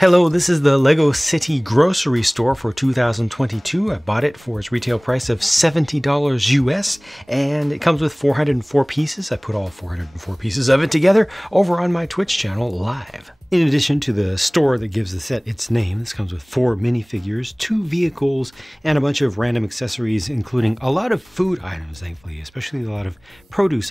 Hello, this is the Lego City grocery store for 2022. I bought it for its retail price of $70 US and it comes with 404 pieces. I put all 404 pieces of it together over on my Twitch channel live. In addition to the store that gives the set its name, this comes with four minifigures, two vehicles, and a bunch of random accessories, including a lot of food items, thankfully, especially a lot of produce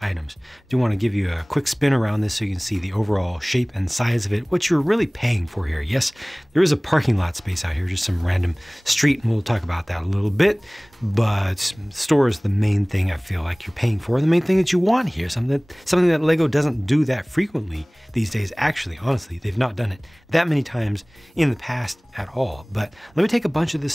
items. I do want to give you a quick spin around this so you can see the overall shape and size of it, what you're really paying for here. Yes, there is a parking lot space out here, just some random street, and we'll talk about that a little bit, but store is the main thing I feel like you're paying for, the main thing that you want here, something that, something that Lego doesn't do that frequently these days, actually, honestly. They've not done it that many times in the past at all. But let me take a bunch of this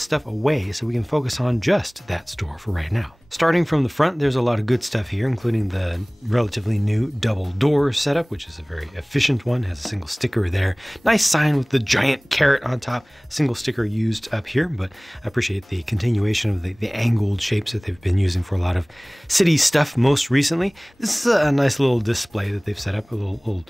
stuff away so we can focus on just that store for right now. Starting from the front, there's a lot of good stuff here, including the relatively new double door setup, which is a very efficient one, has a single sticker there. Nice sign with the giant carrot on top, single sticker used up here, but I appreciate the continuation of the, the angled shapes that they've been using for a lot of city stuff most recently. This is a nice little display that they've set up, a little, little,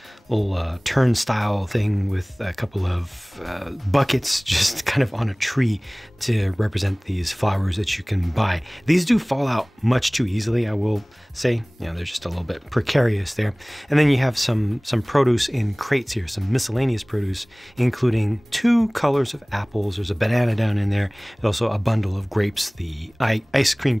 little uh, turnstile thing with a couple of uh, buckets just kind of on a tree to represent these flowers that you can buy. These do fall out much too easily, I will say. You know, they're just a little bit precarious there. And then you have some, some produce in crates here, some miscellaneous produce, including two colors of apples. There's a banana down in there. Also a bundle of grapes, the ice cream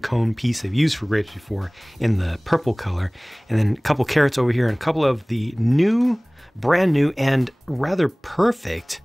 cone piece they've used for grapes before in the purple color. And then a couple carrots over here and a couple of the new, brand new, and rather perfect.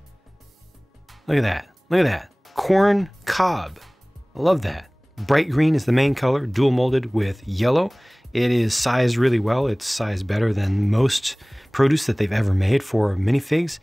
Look at that. Look at that corn cob. I love that. Bright green is the main color, dual molded with yellow. It is sized really well. It's sized better than most produce that they've ever made for minifigs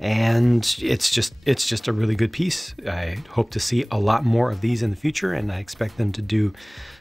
and it's just it's just a really good piece. I hope to see a lot more of these in the future, and I expect them to do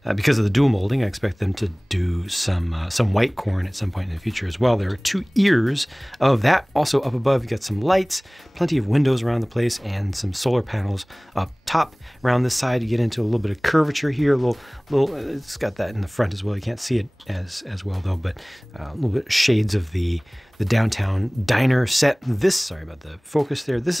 uh, because of the dual molding. I expect them to do some uh, some white corn at some point in the future as well. There are two ears of that. Also up above, you got some lights, plenty of windows around the place, and some solar panels up top. Around this side, you get into a little bit of curvature here. A little little. It's got that in the front as well. You can't see it as as well though, but uh, a little bit shades of the the downtown diner set. This, sorry about the focus there. This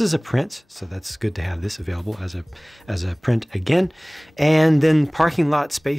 is a print, so that's good to have this available as a as a print again. And then parking lot space,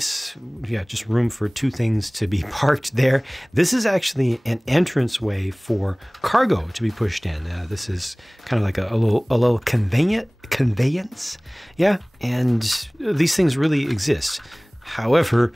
yeah, just room for two things to be parked there. This is actually an entrance way for cargo to be pushed in. Uh, this is kind of like a, a little a little convenient conveyance, yeah. And these things really exist. However,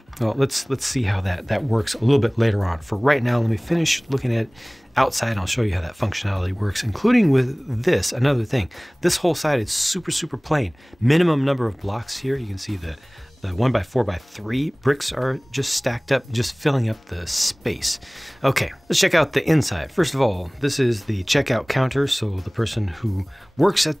well, let's let's see how that that works a little bit later on. For right now, let me finish looking at outside. I'll show you how that functionality works, including with this. Another thing, this whole side is super super plain. Minimum number of blocks here. You can see the the one by four by three bricks are just stacked up, just filling up the space. Okay, let's check out the inside. First of all, this is the checkout counter. So the person who works at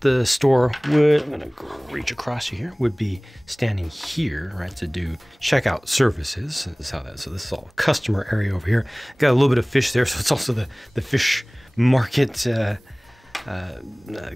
the store would, I'm gonna reach across here, would be standing here, right, to do checkout services. This is how that, so this is all customer area over here. Got a little bit of fish there, so it's also the, the fish market uh, uh,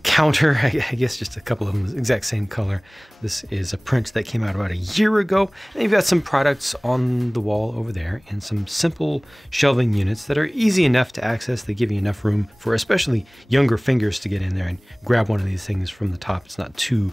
counter, I guess just a couple of them exact same color. This is a print that came out about a year ago. And you've got some products on the wall over there and some simple shelving units that are easy enough to access. They give you enough room for especially younger fingers to get in there and grab one of these things from the top. It's not too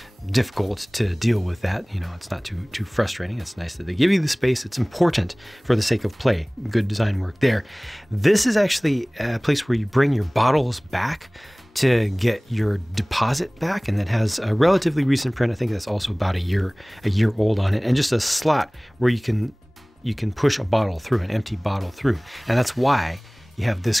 difficult to deal with that. You know, it's not too too frustrating. It's nice that they give you the space. It's important for the sake of play. Good design work there. This is actually a place where you bring your bottles back to get your deposit back and that has a relatively recent print. I think that's also about a year a year old on it and just a slot where you can you can push a bottle through, an empty bottle through. And that's why you have this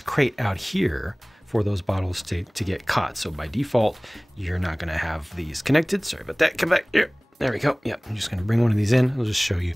crate out here for those bottles to, to get caught. So by default, you're not gonna have these connected. Sorry about that, come back here. There we go. Yep, I'm just gonna bring one of these in. I'll just show you.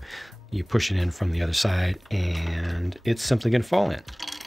You push it in from the other side and it's simply gonna fall in.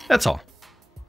That's all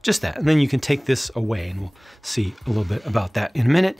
just that. And then you can take this away and we'll see a little bit about that in a minute.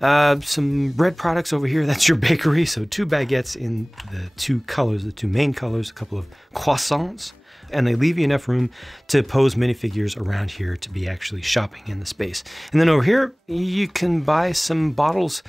Uh, some bread products over here. That's your bakery. So two baguettes in the two colors, the two main colors, a couple of croissants, and they leave you enough room to pose minifigures around here to be actually shopping in the space. And then over here, you can buy some bottles.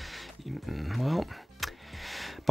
Well,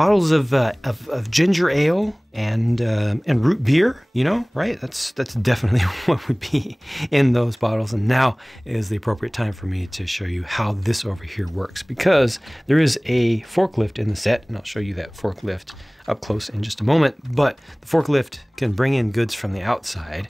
bottles of, uh, of, of ginger ale and uh, and root beer. You know, right? That's that's definitely what would be in those bottles. And now is the appropriate time for me to show you how this over here works because there is a forklift in the set, and I'll show you that forklift up close in just a moment. But the forklift can bring in goods from the outside,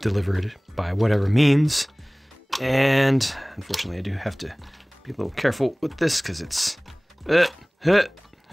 delivered by whatever means. And unfortunately, I do have to be a little careful with this because it's. Uh, uh,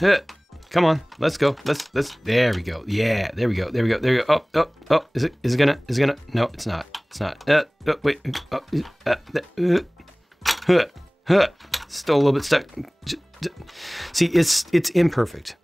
uh, come on, let's go. Let's let's. There we go. Yeah, there we go. There we go. There we go. Oh oh oh. Is it is it gonna is it gonna? No, it's not. It's not. Uh, oh, wait. Oh, uh, uh, uh, uh, still a little bit stuck. See, it's it's imperfect.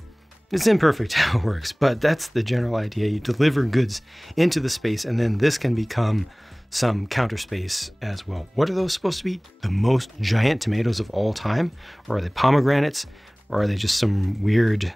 It's imperfect how it works, but that's the general idea. You deliver goods into the space, and then this can become some counter space as well. What are those supposed to be? The most giant tomatoes of all time? Or are they pomegranates? Or are they just some weird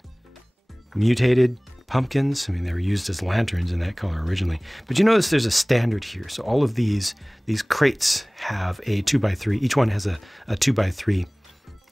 mutated pumpkins? I mean, they were used as lanterns in that color originally. But you notice there's a standard here. So all of these, these crates have a two by three. Each one has a, a two by three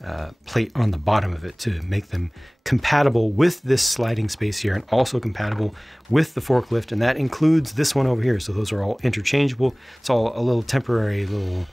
uh, plate on the bottom of it to make them compatible with this sliding space here and also compatible with the forklift. And that includes this one over here. So those are all interchangeable. It's all a little temporary little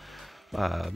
uh,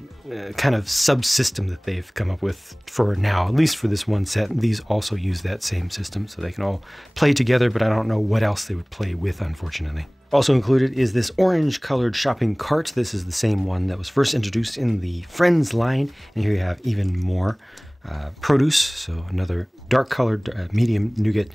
kind of subsystem that they've come up with for now, at least for this one set. These also use that same system so they can all play together, but I don't know what else they would play with, unfortunately. Also included is this orange colored shopping cart. This is the same one that was first introduced in the Friends line. And here you have even more uh, produce. So another dark colored uh, medium nougat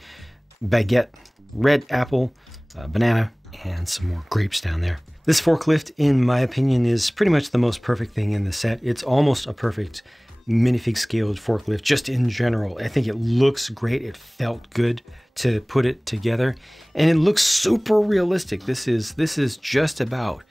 baguette, red apple, uh, banana, and some more grapes down there. This forklift, in my opinion, is pretty much the most perfect thing in the set. It's almost a perfect minifig scaled forklift just in general. I think it looks great. It felt good to put it together and it looks super realistic. This is this is just about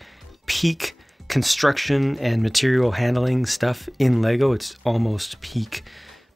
peak construction and material handling stuff in Lego. It's almost peak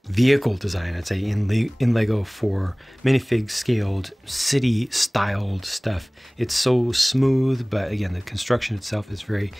vehicle design, I'd say, in, Le in Lego for minifig scaled, city styled stuff. It's so smooth, but again, the construction itself is very,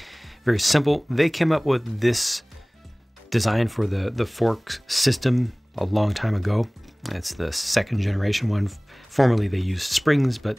very simple. They came up with this design for the, the fork system a long time ago. It's the second generation one. Formerly they used springs, but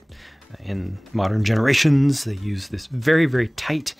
in modern generations they use this very, very tight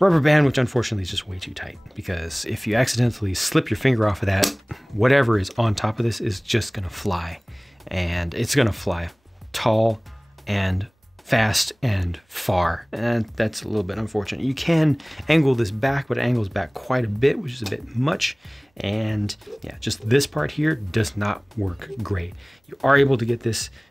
rubber band, which unfortunately is just way too tight because if you accidentally slip your finger off of that, whatever is on top of this is just gonna fly. And it's gonna fly tall and fast and far. And that's a little bit unfortunate. You can angle this back, but it angles back quite a bit, which is a bit much. And yeah, just this part here does not work great. You are able to get this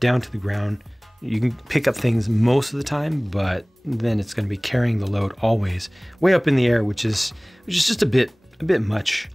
down to the ground. You can pick up things most of the time, but then it's going to be carrying the load always way up in the air, which is which is just a bit a bit much.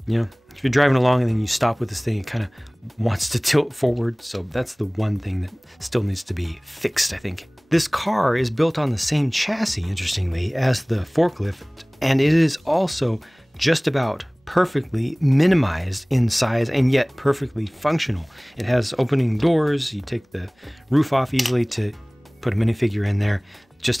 You know, if you're driving along and then you stop with this thing, it kind of wants to tilt forward. So that's the one thing that still needs to be fixed, I think. This car is built on the same chassis, interestingly, as the forklift, and it is also just about perfectly minimized in size and yet perfectly functional. It has opening doors, you take the roof off easily to put a minifigure in there, it just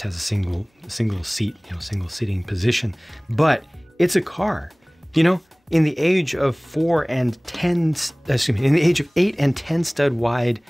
has a single single seat, you know, single sitting position. But it's a car. You know, in the age of four and 10, excuse me, in the age of eight and 10 stud wide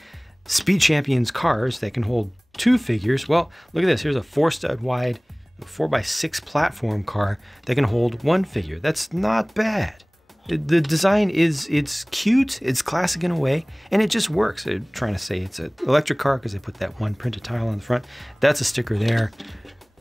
Speed Champions cars that can hold two figures. Well, look at this. Here's a four stud wide, four by six platform car that can hold one figure. That's not bad. The design is, it's cute, it's classic in a way, and it just works. They're trying to say it's an electric car because they put that one printed tile on the front. That's a sticker there.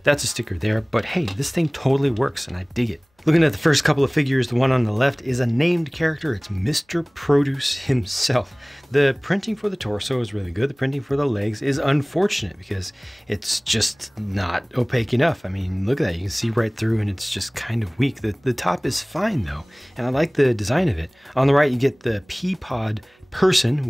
That's a sticker there, but hey, this thing totally works and I dig it. Looking at the first couple of figures, the one on the left is a named character. It's Mr. Produce himself. The printing for the torso is really good. The printing for the legs is unfortunate because it's just not opaque enough. I mean, look at that. You can see right through and it's just kind of weak. The, the top is fine though, and I like the design of it. On the right, you get the Peapod person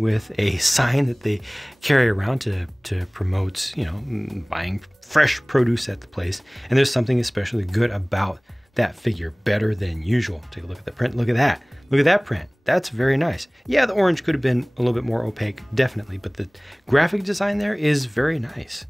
with a sign that they carry around to, to promote, you know, buying fresh produce at the place. And there's something especially good about that figure better than usual. Take a look at the print. Look at that. Look at that print. That's very nice. Yeah, the orange could have been a little bit more opaque, definitely, but the graphic design there is very nice.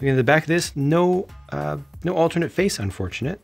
Look at the back of this. No, uh, no alternate face, unfortunate.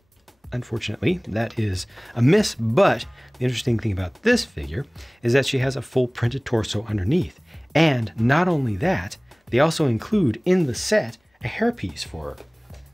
unfortunately, that is a miss. But the interesting thing about this figure is that she has a full printed torso underneath. And not only that, they also include in the set a hairpiece for her.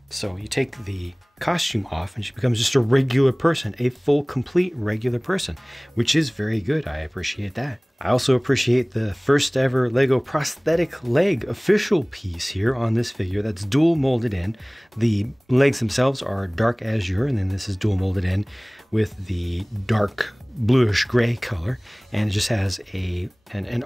So you take the costume off and she becomes just a regular person, a full, complete regular person, which is very good. I appreciate that. I also appreciate the first ever LEGO prosthetic leg official piece here on this figure that's dual molded in. The legs themselves are dark azure, and then this is dual molded in with the dark bluish gray color, and it just has a an, an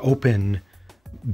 open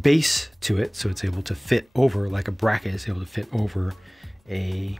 base to it, so it's able to fit over like a bracket is able to fit over a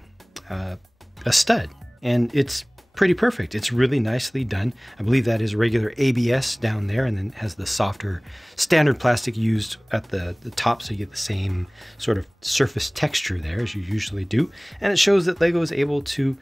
uh, a stud, and it's pretty perfect. It's really nicely done. I believe that is regular ABS down there and then has the softer standard plastic used at the, the top so you get the same sort of surface texture there as you usually do. And it shows that LEGO is able to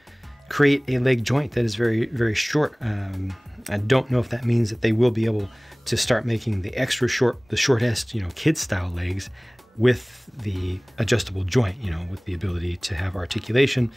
create a leg joint that is very, very short. Um, I don't know if that means that they will be able to start making the extra short, the shortest, you know, kid style legs with the adjustable joint, you know, with the ability to have articulation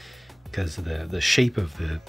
because of the, the shape of the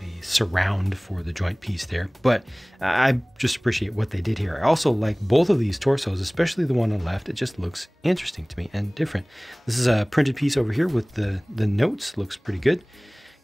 the surround for the joint piece there. But I just appreciate what they did here. I also like both of these torsos, especially the one on the left. It just looks interesting to me and different. This is a printed piece over here with the, the notes. Looks pretty good.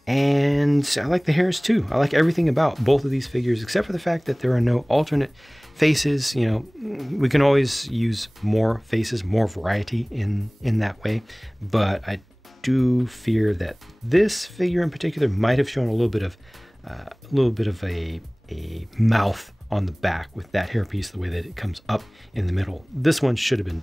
And I like the hairs too. I like everything about both of these figures, except for the fact that there are no alternate faces. You know, we can always use more faces, more variety in, in that way. But I do fear that this figure in particular might have shown a little bit of uh, a little bit of a, a mouth on the back with that hairpiece, the way that it comes up in the middle. This one should have been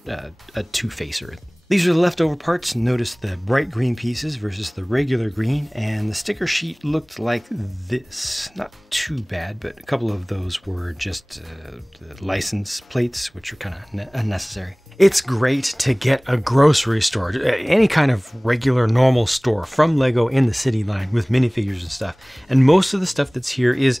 uh, a two-facer. These are the leftover parts. Notice the bright green pieces versus the regular green, and the sticker sheet looked like this. Not too bad, but a couple of those were just uh, license plates, which are kind of unnecessary. It's great to get a grocery store, any kind of regular normal store from LEGO in the city line with minifigures and stuff. And most of the stuff that's here is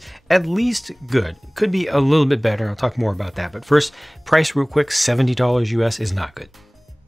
at least good. Could be a little bit better. I'll talk more about that. But first, price real quick, $70 US is not good.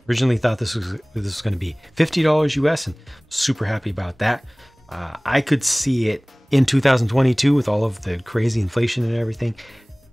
Originally thought this was, this was going to be $50 US and super happy about that. Uh, I could see it in 2022 with all of the crazy inflation and everything,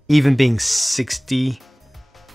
even being 60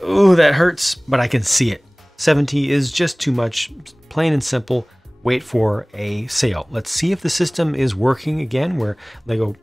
Oh, that hurts, but I can see it. 70 is just too much, plain and simple. Wait for a sale. Let's see if the system is working again, where LEGO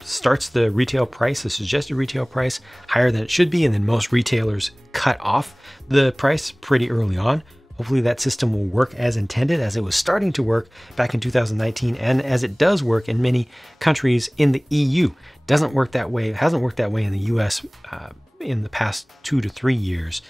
starts the retail price, the suggested retail price, higher than it should be, and then most retailers cut off the price pretty early on. Hopefully that system will work as intended, as it was starting to work back in 2019, and as it does work in many countries in the EU. Doesn't work that way, hasn't worked that way in the US uh, in the past two to three years,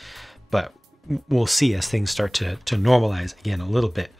but we'll see as things start to, to normalize again a little bit.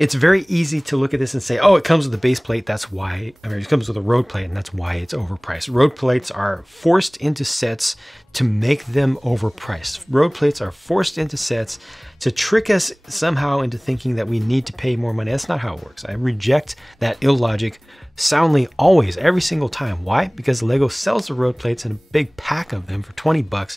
It's very easy to look at this and say, oh, it comes with a base plate. That's why, I mean, it comes with a road plate and that's why it's overpriced. Road plates are forced into sets to make them overpriced. Road plates are forced into sets to trick us somehow into thinking that we need to pay more money. That's not how it works. I reject that illogic soundly always, every single time. Why? Because Lego sells the road plates in a big pack of them for 20 bucks.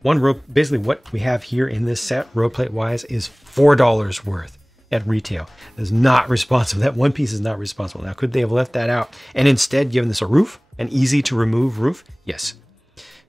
One road, basically what we have here in this set, road plate wise, is $4 worth at retail. Is not responsible. That one piece is not responsible. Now, could they have left that out and instead given this a roof, an easy to remove roof? Yes.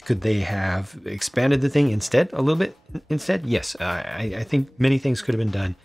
Could they have expanded the thing instead a little bit instead? Yes. I, I think many things could have been done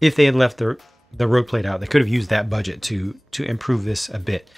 if they had left the the road plate out. They could have used that budget to to improve this a bit.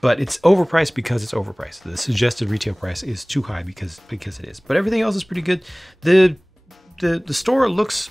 But it's overpriced because it's overpriced. The suggested retail price is too high because because it is. But everything else is pretty good. The the the store looks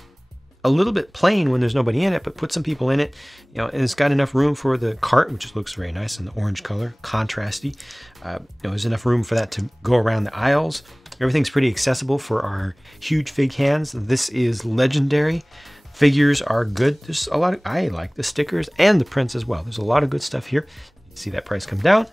a little bit plain when there's nobody in it, but put some people in it, you know, and it's got enough room for the cart, which looks very nice in the orange color, contrasty. Uh, you know, there's enough room for that to go around the aisles. Everything's pretty accessible for our huge fig hands. This is legendary. Figures are good. There's a lot of, I like the stickers and the prints as well. There's a lot of good stuff here. You See that price come down.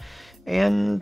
And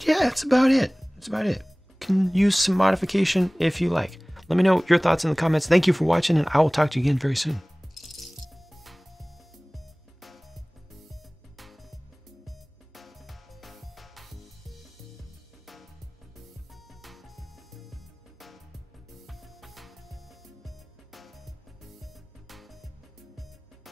yeah, that's about it. That's about it. Can use some modification if you like. Let me know your thoughts in the comments. Thank you for watching and I will talk to you again very soon.